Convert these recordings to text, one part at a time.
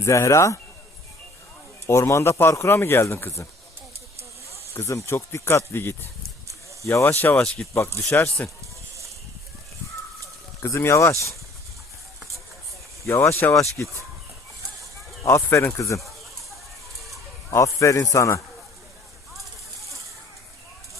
Zehra, ormanda parkura mı geldin kızım? Kızım çok dikkatli git. Yavaş yavaş git bak düşersin. Kızım yavaş. Yavaş yavaş git. Aferin kızım. Aferin sana.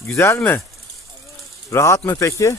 Güzel mi? Rahat mı peki?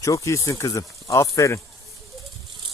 Çok iyisin kızım. Aferin.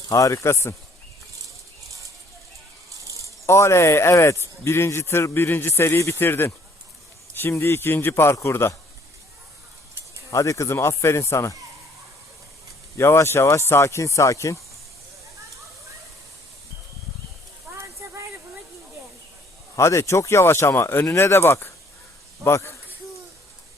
Harikasın. Oley evet birinci tır birinci seriyi bitirdin. Şimdi ikinci parkurda. Hadi kızım aferin sana. Yavaş yavaş sakin sakin. Hadi çok yavaş ama önüne de bak. Bak.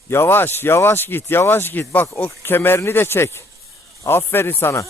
Yavaş yavaş git yavaş git. Bak o kemerini de çek. Aferin sana.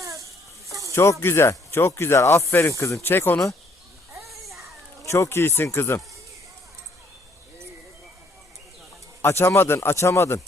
Çok güzel çok güzel aferin kızım çek onu. Çok iyisin kızım. Açamadın açamadın.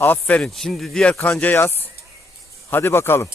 Aferin şimdi diğer kanca yaz. Hadi bakalım.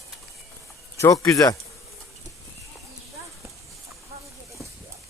Çok güzel.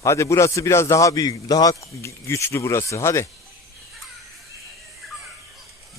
Hadi burası biraz daha büyük, daha gü- güçlü burası. Hadi.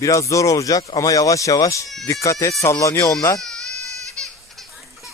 Biraz zor olacak ama yavaş yavaş dikkat et. Sallanıyor onlar.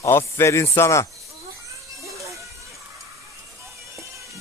Aferin sana.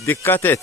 Dikkat et.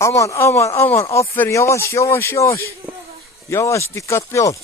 Aman aman aman aferin yavaş yavaş yavaş. Yavaş dikkatli ol.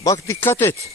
Bak dikkat et.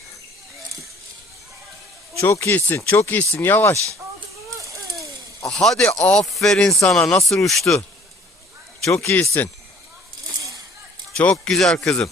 Çok iyisin, çok iyisin. Yavaş. Hadi aferin sana. Nasıl uçtu? Çok iyisin. Çok güzel kızım.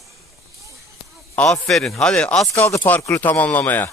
Aferin. Hadi az kaldı parkuru tamamlamaya.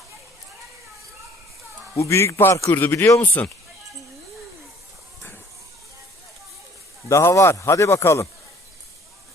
Bu büyük parkurdu biliyor musun? Daha var. Hadi bakalım.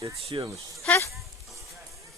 Yetişiyormuş.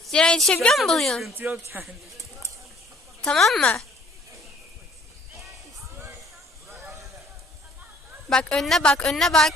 Zira yetişebiliyor mu bugün? Sıkıntı yok yani. Tamam mı? Bak önüne bak önüne bak.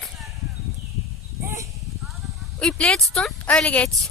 İpleri tutun öyle geç.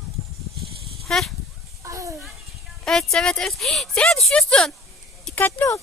Heh. Evet evet evet. Zira düşüyorsun. Dikkatli ol.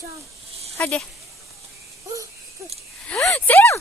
Can. Hadi. Zira.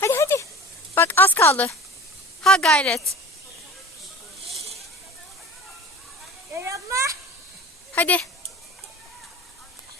Hadi hadi. Bak az kaldı. Ha gayret. Abla. Hadi.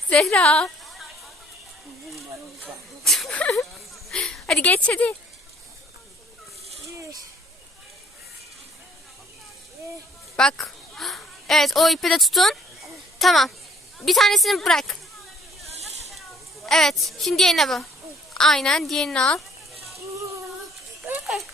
Zehra. hadi geç hadi. Bak. Evet o ipi de tutun. Tamam. Bir tanesini bırak. Evet. Şimdi diğerine bu. Aynen diğerini al.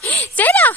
Zehra.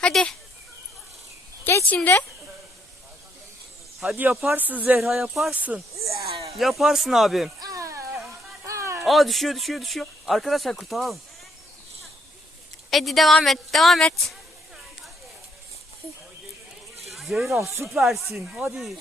Hadi. Geç şimdi. Hadi yaparsın Zehra yaparsın. Yaparsın abim. Aa düşüyor düşüyor düşüyor. Arkadaşlar kurtaralım. Hadi devam et. Devam et. Zehra süpersin hadi.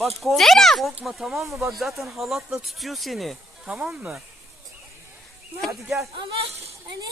Bak korkma Zehra! korkma tamam mı? Bak zaten halatla tutuyor seni. Tamam mı? Hadi gel. Ama hani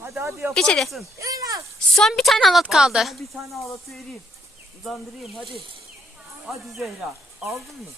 Hadi hadi Geç hadi. yaparsın. Son bir tane halat Bak, kaldı. sana bir tane halatı vereyim. Uzandırayım hadi. Hadi Zehra. Aldın mı?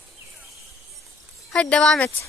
Hadi devam et.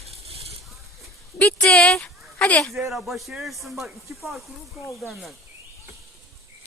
Bitti. Hadi. Zehra başarırsın bak iki parkurun kaldı hemen.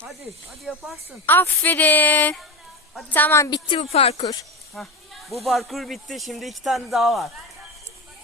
Hadi hadi yaparsın. Aferin. Tamam bitti bu parkur. Hah, bu parkur bitti. Şimdi iki tane daha var.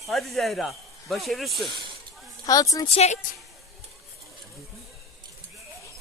Hadi Zehra. Başarırsın. Halatını çek.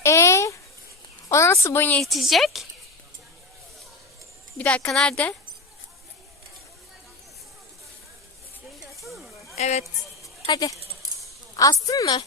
E ona nasıl boyun yetecek? Bir dakika nerede? Evet. Hadi. Astın mı?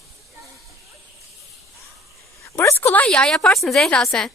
Burası kolay ya yaparsın Zehra sen.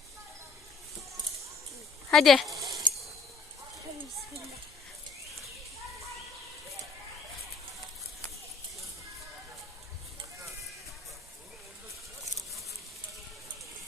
Hadi.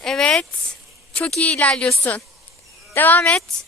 Evet. Çok iyi ilerliyorsun. Devam et.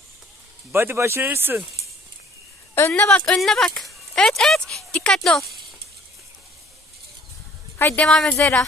Hadi başarırsın. Önüne bak, önüne bak. Evet, evet. Dikkatli ol. Hadi devam et Zehra.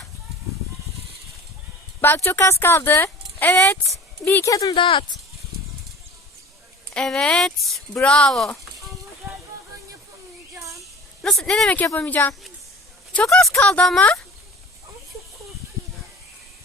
Bak çok az kaldı. Evet. Bir iki adım daha at. Evet. Bravo. Nasıl ne demek yapamayacağım? Çok az kaldı ama.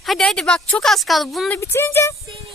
Hadi hadi bak çok az kaldı. Bunu da bitirince. Senin.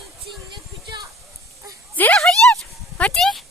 Zera hayır. Hadi.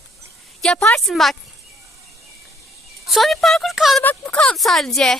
Yaparsın bak. Son bir parkur kaldı. Bak bu kaldı sadece.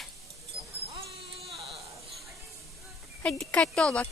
Hadi dikkatli ol bak.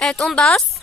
Evet onu da az.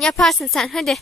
Yaparsın sen hadi.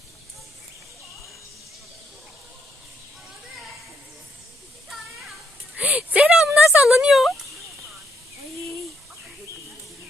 Zehra bunlar sallanıyor.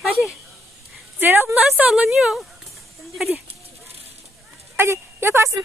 Hadi. Zehra bunlar sallanıyor. Hadi. Hadi yaparsın.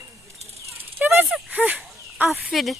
Yaparsın. Heh, aferin.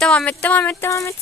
Devam et, devam et, devam et.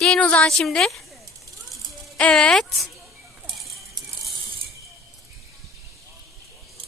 Diğerini uzan şimdi. Evet.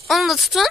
Onu da tutun.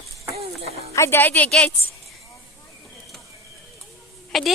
Hadi hadi geç. Hadi.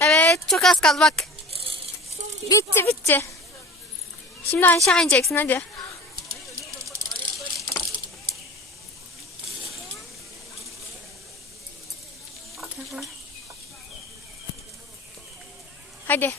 Evet çok az kaldı bak. Bitti bitti. Şimdi aşağı ineceksin hadi. Hadi.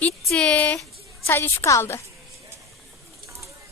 Bitti. Sadece şu kaldı.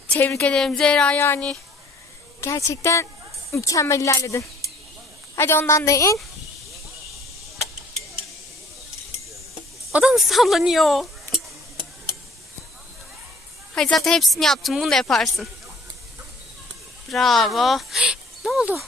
Tebrik ederim Zehra yani. Gerçekten mükemmel ilerledin. Hadi ondan da in. O da mı sallanıyor? Hayır zaten hepsini yaptım. Bunu da yaparsın. Bravo. Ne oldu?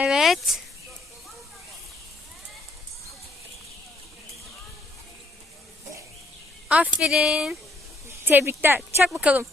Evet. Aferin. Tebrikler. Çak bakalım.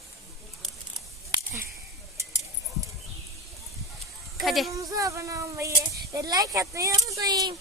Hadi. Kanalımıza abone olmayı ve like atmayı unutmayın.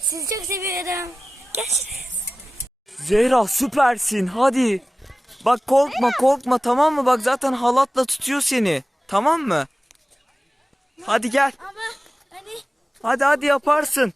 Sizi çok seviyorum. Görüşürüz. Zehra süpersin hadi. Bak korkma korkma tamam mı? Bak zaten halatla tutuyor seni. Tamam mı? Hadi gel. Ama Hadi hadi yaparsın.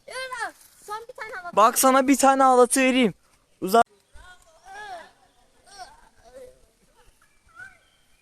Son bir tane alalım. Bak sana bir tane halatı vereyim. Uzan.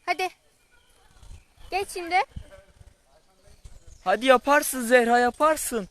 Hadi. Geç şimdi. Hadi yaparsın Zehra yaparsın.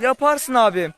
Yaparsın abim.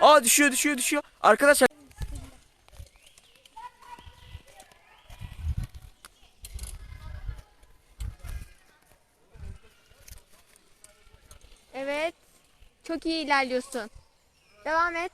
Aa düşüyor düşüyor düşüyor. Arkadaşlar Evet. Çok iyi ilerliyorsun. Devam et.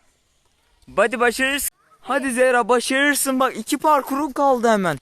hadi başarırsın. Hadi Zehra başarırsın bak iki parkurun kaldı hemen.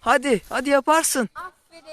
Hadi hadi yaparsın. Aferin.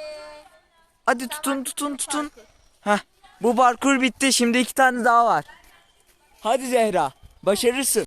Hadi tutun tutun tutun. Heh bu parkur bitti şimdi iki tane daha var. Hadi Zehra başarırsın.